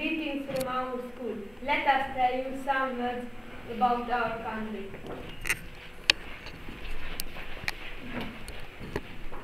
Greetings from our school. Let us tell you some words about our country.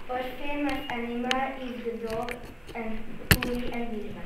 Our famous animal is the dog and Kuri and Vilma.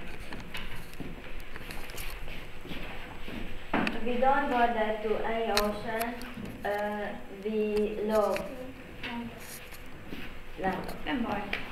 We don't bother to any ocean. Uh, we love. Love.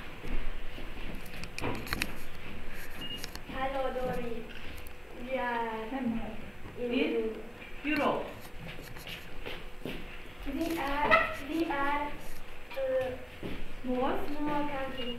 In. Europe. We are. We are. Uh, Small. small country.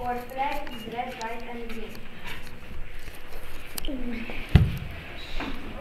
Our flag is red, white and green.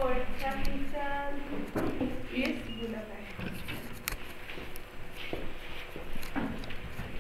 Our capital Is Budapest.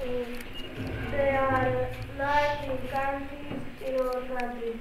Uh, there are 19 countries in our country.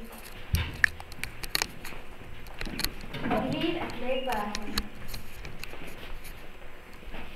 Make button.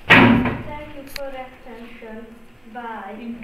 Thank you for attention. Bye.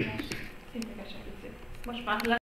Most már